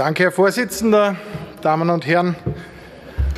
Danke, Herr Vorsitzender, Damen und Herren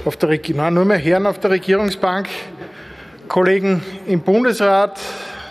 auf der nein, nur mehr Herren auf der Regierungsbank, Kollegen im Bundesrat,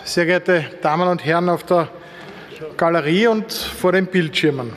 sehr geehrte Damen und Herren auf der Galerie und vor den Bildschirmen.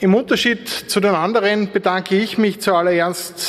Im Unterschied zu den anderen bedanke ich mich zuallererst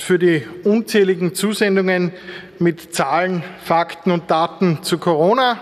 für die unzähligen Zusendungen mit Zahlen, Fakten und Daten zu Corona,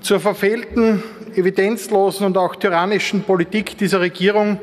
zur verfehlten, evidenzlosen und auch tyrannischen Politik dieser Regierung,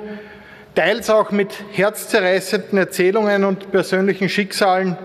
teils auch mit herzzerreißenden Erzählungen und persönlichen Schicksalen,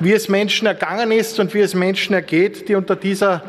wie es Menschen ergangen ist und wie es Menschen ergeht, die unter dieser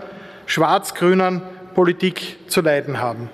schwarz-grünen Politik zu leiden haben.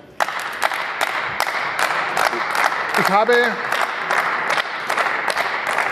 Ich habe,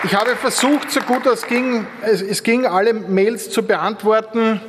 ich habe versucht, so gut es ging, es, es ging, alle Mails zu beantworten.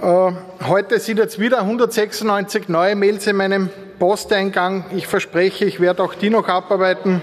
Äh, heute sind jetzt wieder 196 neue Mails in meinem Posteingang. Ich verspreche, ich werde auch die noch abarbeiten.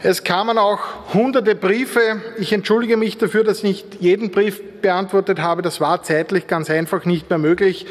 Es kamen auch hunderte Briefe. Ich entschuldige mich dafür, dass ich nicht jeden Brief beantwortet habe. Das war zeitlich ganz einfach nicht mehr möglich.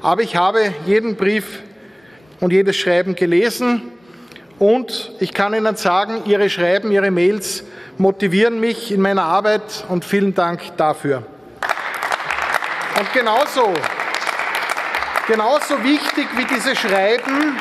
Aber ich habe jeden Brief und jedes Schreiben gelesen. Und ich kann Ihnen sagen, Ihre Schreiben, Ihre Mails motivieren mich in meiner Arbeit und vielen Dank dafür. Und genauso, genauso wichtig wie diese Schreiben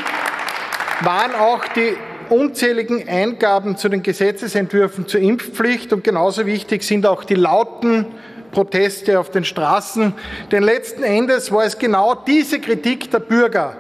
waren auch die unzähligen Eingaben zu den Gesetzesentwürfen zur Impfpflicht und genauso wichtig sind auch die lauten Proteste auf den Straßen. Denn letzten Endes war es genau diese Kritik der Bürger,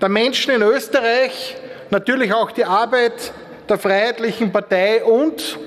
der Menschen in Österreich, natürlich auch die Arbeit der Freiheitlichen Partei und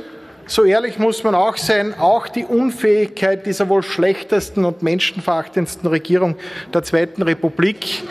so ehrlich muss man auch sein, auch die Unfähigkeit dieser wohl schlechtesten und menschenverachtendsten Regierung der Zweiten Republik,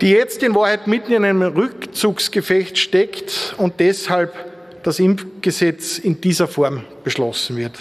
die jetzt in Wahrheit mitten in einem Rückzugsgefecht steckt und deshalb das Impfgesetz in dieser Form beschlossen wird.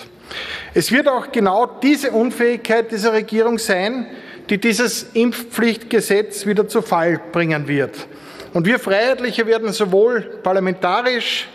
Es wird auch genau diese Unfähigkeit dieser Regierung sein, die dieses Impfpflichtgesetz wieder zu Fall bringen wird. Und wir Freiheitliche werden sowohl parlamentarisch,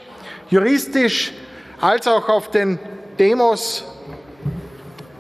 juristisch, als auch auf den Demos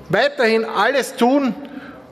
weiterhin alles tun,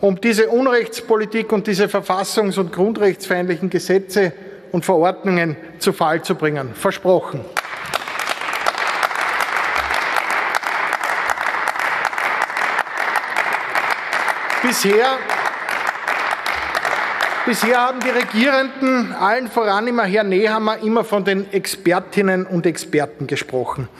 um diese Unrechtspolitik und diese verfassungs- und grundrechtsfeindlichen Gesetze und Verordnungen zu Fall zu bringen. Versprochen. Bisher Bisher haben die Regierenden, allen voran immer Herr Nehammer, immer von den Expertinnen und Experten gesprochen,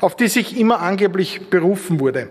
auf die sich immer angeblich berufen wurde.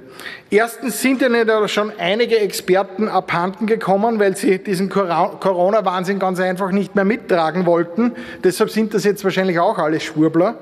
Erstens sind ihnen da schon einige Experten abhanden gekommen, weil sie diesen Corona-Wahnsinn ganz einfach nicht mehr mittragen wollten. Deshalb sind das jetzt wahrscheinlich auch alle Schwurbler.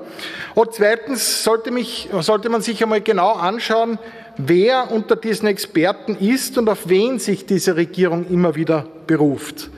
Und zweitens sollte, mich, sollte man sich einmal genau anschauen, wer unter diesen Experten ist und auf wen sich diese Regierung immer wieder beruft.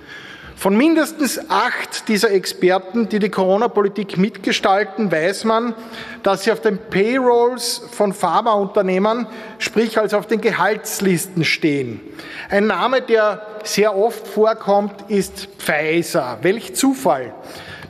Von mindestens acht dieser Experten, die die Corona-Politik mitgestalten, weiß man, dass sie auf den Payrolls von Pharmaunternehmen, sprich also auf den Gehaltslisten stehen. Ein Name, der sehr oft vorkommt, ist Pfizer. Welch Zufall!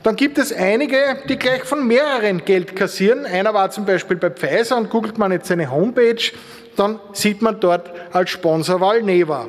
Dann gibt es einige, die gleich von mehreren Geld kassieren. Einer war zum Beispiel bei Pfizer und googelt man jetzt seine Homepage, dann sieht man dort als Sponsor Valneva.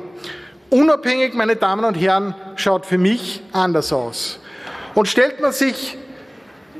Unabhängig, meine Damen und Herren, schaut für mich anders aus. Und stellt man sich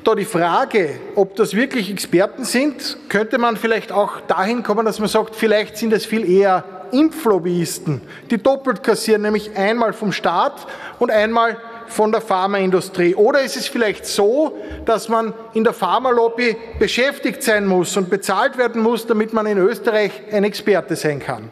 da die Frage, ob das wirklich Experten sind, könnte man vielleicht auch dahin kommen, dass man sagt, vielleicht sind es viel eher Impflobbyisten, die doppelt kassieren, nämlich einmal vom Staat und einmal von der Pharmaindustrie. Oder ist es vielleicht so, dass man in der Pharmalobby beschäftigt sein muss und bezahlt werden muss, damit man in Österreich ein Experte sein kann?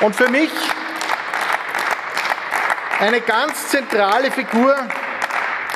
Und für mich eine ganz zentrale Figur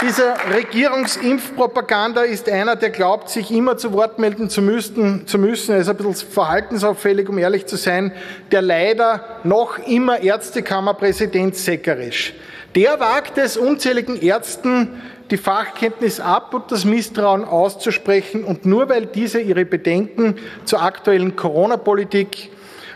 dieser Regierungsimpfpropaganda ist einer, der glaubt, sich immer zu Wort melden zu müssen. Zu müssen. Er ist ein bisschen verhaltensauffällig, um ehrlich zu sein. Der leider noch immer Ärztekammerpräsident Seckerisch. Der wagt es, unzähligen Ärzten die Fachkenntnis ab und das Misstrauen auszusprechen. Und nur weil diese ihre Bedenken zur aktuellen Corona-Politik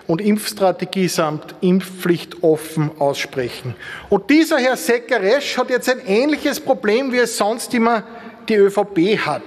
und Impfstrategie samt Impfpflicht offen aussprechen. Und dieser Herr Seckeresch hat jetzt ein ähnliches Problem, wie es sonst immer die ÖVP hat.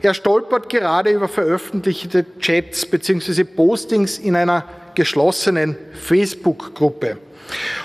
Er stolpert gerade über veröffentlichte Chats bzw. Postings in einer geschlossenen Facebook-Gruppe.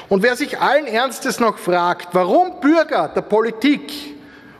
Und wer sich allen Ernstes noch fragt, warum Bürger der Politik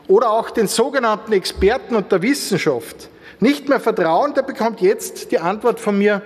oder auch den sogenannten Experten und der Wissenschaft nicht mehr vertrauen, der bekommt jetzt die Antwort von mir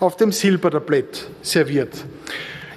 auf dem Silbertablett serviert.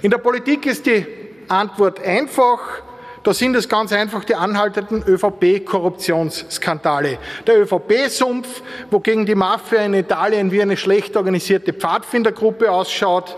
In der Politik ist die Antwort einfach. Da sind es ganz einfach die anhaltenden ÖVP-Korruptionsskandale. Der ÖVP-Sumpf, wo gegen die Mafia in Italien wie eine schlecht organisierte Pfadfindergruppe ausschaut,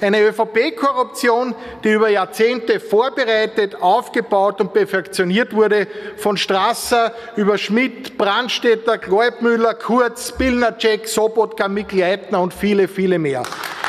eine ÖVP-Korruption, die über Jahrzehnte vorbereitet, aufgebaut und perfektioniert wurde, von Strasser über Schmidt, Brandstätter, Gleubmüller, Kurz, Billner-Jack, Sobotka, Mikl Eitner und viele, viele mehr.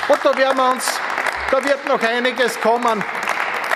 Und da werden wir uns, da wird noch einiges kommen.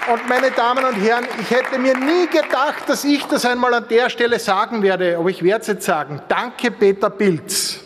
Und meine Damen und Herren, ich hätte mir nie gedacht, dass ich das einmal an der Stelle sagen werde, aber ich werde es jetzt sagen. Danke, Peter Pilz.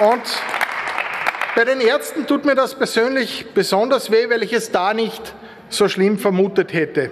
Und bei den Ärzten tut mir das persönlich besonders weh, weil ich es da nicht so schlimm vermutet hätte.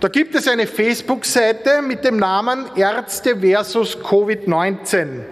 Da gibt es eine Facebook-Seite mit dem Namen Ärzte versus Covid-19.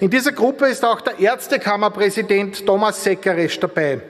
In dieser Gruppe ist auch der Ärztekammerpräsident Thomas Seckeresch dabei.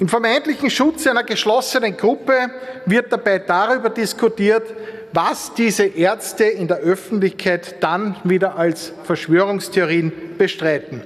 Im vermeintlichen Schutz einer geschlossenen Gruppe wird dabei darüber diskutiert, was diese Ärzte in der Öffentlichkeit dann wieder als Verschwörungstheorien bestreiten.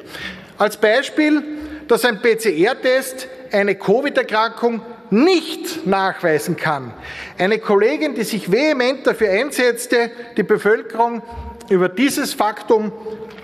Als Beispiel dass ein PCR-Test eine Covid-Erkrankung nicht nachweisen kann. Eine Kollegin, die sich vehement dafür einsetzte, die Bevölkerung über dieses Faktum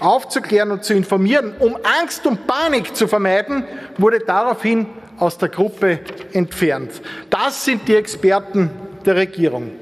aufzuklären und zu informieren, um Angst und Panik zu vermeiden, wurde daraufhin aus der Gruppe entfernt. Das sind die Experten der Regierung.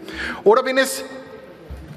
Oder wenn es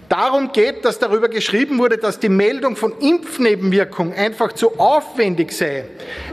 darum geht, dass darüber geschrieben wurde, dass die Meldung von Impfnebenwirkungen einfach zu aufwendig sei.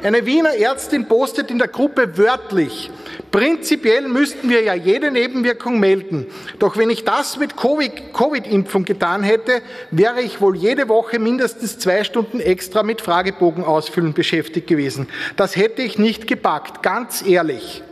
Eine Wiener Ärztin postet in der Gruppe wörtlich, prinzipiell müssten wir ja jede Nebenwirkung melden. Doch wenn ich das mit Covid-Impfung getan hätte, wäre ich wohl jede Woche mindestens zwei Stunden extra mit Fragebogen ausfüllen beschäftigt gewesen. Das hätte ich nicht gepackt, ganz ehrlich.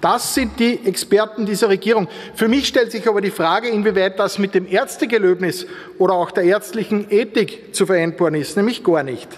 Das sind die Experten dieser Regierung. Für mich stellt sich aber die Frage, inwieweit das mit dem Ärztegelöbnis oder auch der ärztlichen Ethik zu vereinbaren ist, nämlich gar nicht.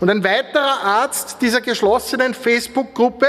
Und ein weiterer Arzt dieser geschlossenen Facebook-Gruppe,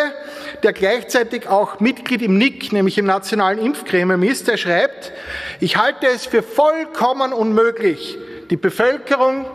der gleichzeitig auch Mitglied im NIC, nämlich im Nationalen Impfgremium ist, der schreibt, ich halte es für vollkommen unmöglich, die Bevölkerung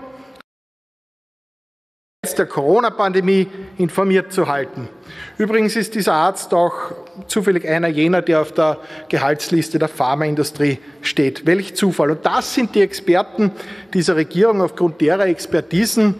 der Corona-Pandemie informiert zu halten. Übrigens ist dieser Arzt auch zufällig einer jener, der auf der Gehaltsliste der Pharmaindustrie steht. Welch Zufall. Und das sind die Experten dieser Regierung, aufgrund derer Expertisen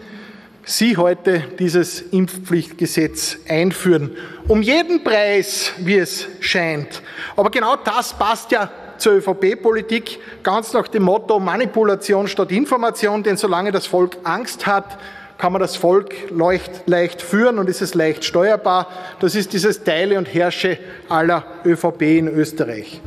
Sie heute dieses Impfpflichtgesetz einführen. Um jeden Preis, wie es scheint. Aber genau das passt ja zur ÖVP-Politik, ganz nach dem Motto Manipulation statt Information, denn solange das Volk Angst hat, kann man das Volk leicht, leicht führen und ist es leicht steuerbar. Das ist dieses Teile und Herrsche aller ÖVP in Österreich.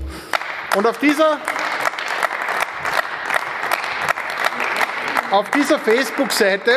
Und auf dieser, auf dieser Facebook-Seite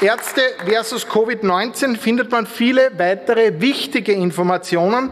Ärzte versus Covid-19 findet man viele weitere wichtige Informationen,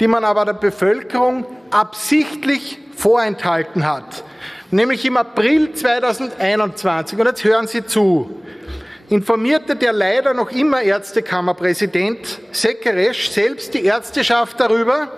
die man aber der Bevölkerung absichtlich vorenthalten hat. Nämlich im April 2021. Und jetzt hören Sie zu informierte der leider noch immer Ärztekammerpräsident Sekeresch selbst die Ärzteschaft darüber,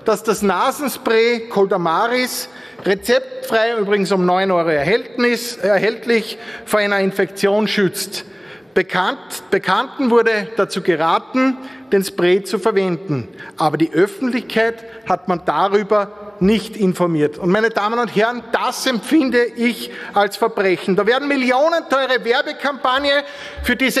dass das Nasenspray Coldamaris rezeptfrei, übrigens um 9 Euro erhältlich, vor einer Infektion schützt. Bekannt, Bekannten wurde dazu geraten, den Spray zu verwenden. Aber die Öffentlichkeit hat man darüber nicht informiert. Und meine Damen und Herren, das empfinde ich als Verbrechen. Da werden millionenteure Werbekampagne für diese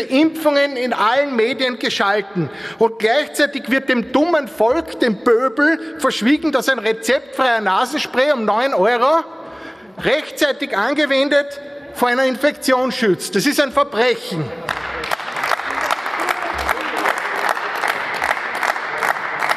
Impfungen in allen Medien geschalten. Und gleichzeitig wird dem dummen Volk, dem Pöbel, verschwiegen, dass ein rezeptfreier Nasenspray um 9 Euro rechtzeitig angewendet vor einer Infektion schützt. Das ist ein Verbrechen.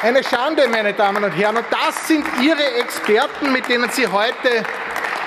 Eine Schande, meine Damen und Herren. Und das sind Ihre Experten, mit denen Sie heute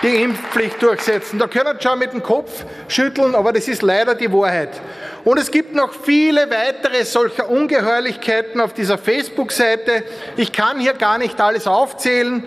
die Impfpflicht durchsetzen. Da können Sie schon mit dem Kopf schütteln, aber das ist leider die Wahrheit. Und es gibt noch viele weitere solcher Ungeheuerlichkeiten auf dieser Facebook-Seite. Ich kann hier gar nicht alles aufzählen.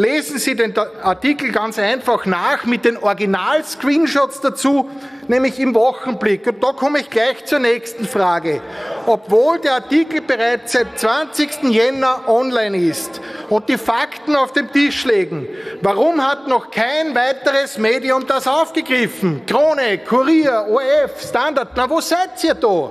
Lesen Sie den Artikel ganz einfach nach mit den Original-Screenshots dazu, nämlich im Wochenblick. Und da komme ich gleich zur nächsten Frage. Obwohl der Artikel bereits seit 20. Jänner online ist und die Fakten auf den Tisch legen. Warum hat noch kein weiteres Medium das aufgegriffen? Krone, Kurier, ORF, Standard, na wo seid ihr da?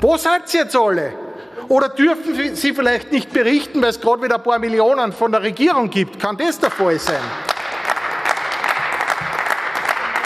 Wo seid ihr jetzt alle? Oder dürfen Sie vielleicht nicht berichten, weil es gerade wieder ein paar Millionen von der Regierung gibt? Kann das der Fall sein?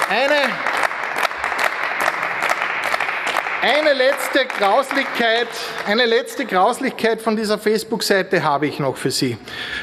Eine, eine letzte Grauslichkeit, eine letzte Grauslichkeit von dieser Facebook-Seite habe ich noch für Sie.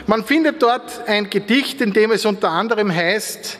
Man findet dort ein Gedicht, in dem es unter anderem heißt,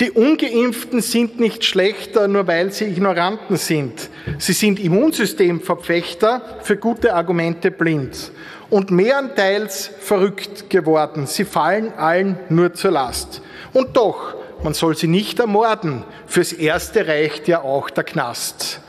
die Ungeimpften sind nicht schlechter, nur weil sie Ignoranten sind. Sie sind Immunsystemverfechter, für gute Argumente blind und mehrenteils verrückt geworden. Sie fallen allen nur zur Last. Und doch, man soll sie nicht ermorden. Fürs Erste reicht ja auch der Knast.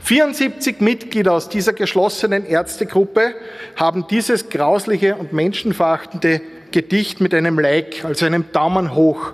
74 Mitglieder aus dieser geschlossenen Ärztegruppe haben dieses grausliche und menschenverachtende Gedicht mit einem Like, also einem Daumen hoch,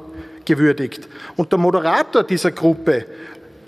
gewürdigt. Und der Moderator dieser Gruppe,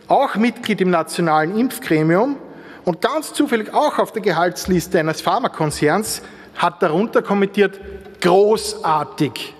auch Mitglied im nationalen Impfgremium und ganz zufällig auch auf der Gehaltsliste eines Pharmakonzerns, hat darunter kommentiert, großartig.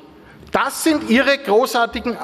Das sind Ihre großartigen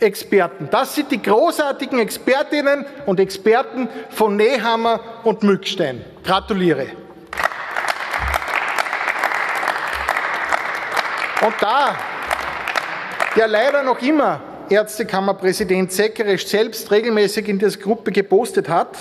Experten. Das sind die großartigen Expertinnen und Experten von Nehammer und Mückstein. Gratuliere. Und da der leider noch immer Ärztekammerpräsident Seckeresch selbst regelmäßig in dieser Gruppe gepostet hat,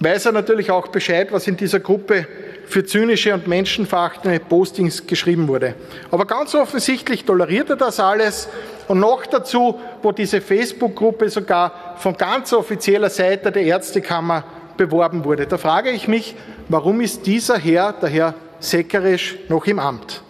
weiß er natürlich auch Bescheid, was in dieser Gruppe für zynische und menschenverachtende Postings geschrieben wurde. Aber ganz offensichtlich toleriert er das alles und noch dazu, wo diese Facebook-Gruppe sogar von ganz offizieller Seite der Ärztekammer beworben wurde. Da frage ich mich, warum ist dieser Herr, der Herr Seckeresch, noch im Amt?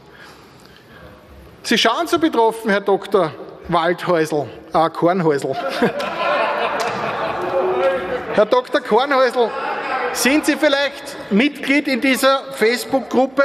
Sie schauen so betroffen, Herr Dr. Waldhäusl, äh, Kornhäusl. Herr Dr. Kornhäusl, sind Sie vielleicht Mitglied in dieser Facebook-Gruppe?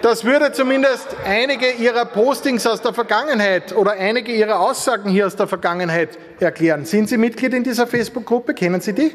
Das würde zumindest einige Ihrer Postings aus der Vergangenheit oder einige Ihrer Aussagen hier aus der Vergangenheit erklären. Sind Sie Mitglied in dieser Facebook-Gruppe? Kennen Sie die?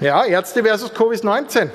Ja, Ärzte versus Covid-19.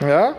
Ja,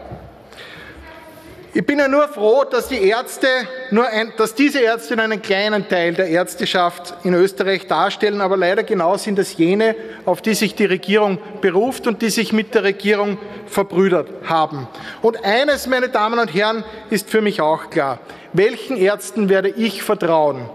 ich bin ja nur froh, dass die Ärzte, nur ein, dass diese Ärzte nur einen kleinen Teil der Ärzteschaft in Österreich darstellen, aber leider genau sind es jene, auf die sich die Regierung beruft und die sich mit der Regierung verbrüdert haben. Und eines, meine Damen und Herren, ist für mich auch klar. Welchen Ärzten werde ich vertrauen?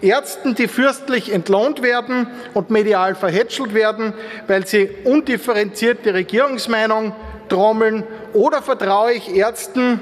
Ärzten, die fürstlich entlohnt werden und medial verhätschelt werden, weil sie undifferenziert die Regierungsmeinung trommeln, oder vertraue ich Ärzten,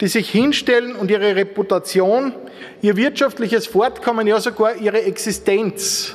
die sich hinstellen und ihre Reputation, ihr wirtschaftliches Fortkommen, ja sogar ihre Existenz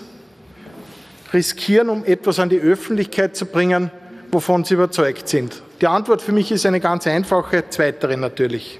riskieren, um etwas an die Öffentlichkeit zu bringen, wovon sie überzeugt sind? Die Antwort für mich ist eine ganz einfache, zweitere natürlich.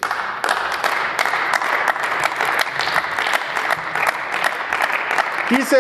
Diese,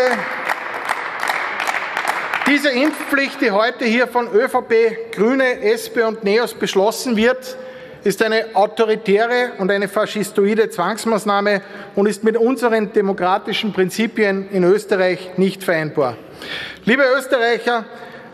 diese Impfpflicht, die heute hier von ÖVP, Grüne, SP und NEOS beschlossen wird, ist eine autoritäre und eine faschistoide Zwangsmaßnahme und ist mit unseren demokratischen Prinzipien in Österreich nicht vereinbar. Liebe Österreicher,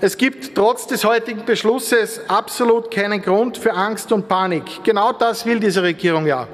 es gibt trotz des heutigen Beschlusses absolut keinen Grund für Angst und Panik. Genau das will diese Regierung ja.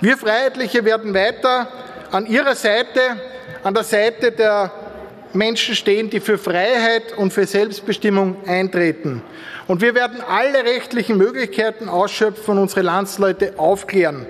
Wir Freiheitliche werden weiter an ihrer Seite, an der Seite der Menschen stehen, die für Freiheit und für Selbstbestimmung eintreten. Und wir werden alle rechtlichen Möglichkeiten ausschöpfen und unsere Landsleute aufklären,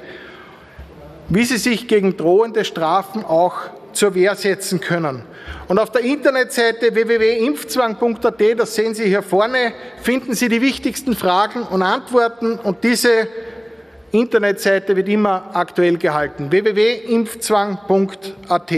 wie sie sich gegen drohende Strafen auch zur Wehr setzen können. Und auf der Internetseite www.impfzwang.at, das sehen Sie hier vorne, finden Sie die wichtigsten Fragen und Antworten und diese Internetseite wird immer aktuell gehalten. www.impfzwang.at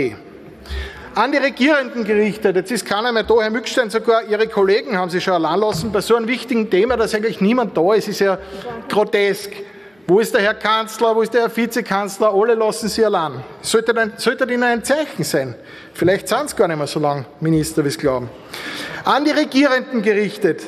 an die Regierenden gerichtet. Jetzt ist keiner mehr da, Herr Mückstein, sogar Ihre Kollegen haben Sie schon allein lassen bei so einem wichtigen Thema, dass eigentlich niemand da ist, ist ja grotesk. Wo ist der Herr Kanzler, wo ist der Herr Vizekanzler? Alle lassen Sie allein. Sollte, dann, sollte Ihnen ein Zeichen sein. Vielleicht sind es gar nicht mehr so lange Minister, wie Sie glauben. An die Regierenden gerichtet.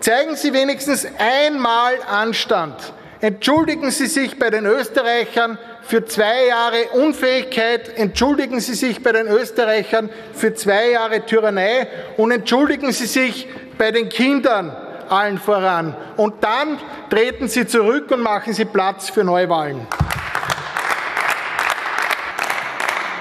Zeigen Sie wenigstens einmal Anstand. Entschuldigen Sie sich bei den Österreichern für zwei Jahre Unfähigkeit, entschuldigen Sie sich bei den Österreichern für zwei Jahre Tyrannei und entschuldigen Sie sich bei den Kindern allen voran. Und dann treten Sie zurück und machen Sie Platz für Neuwahlen.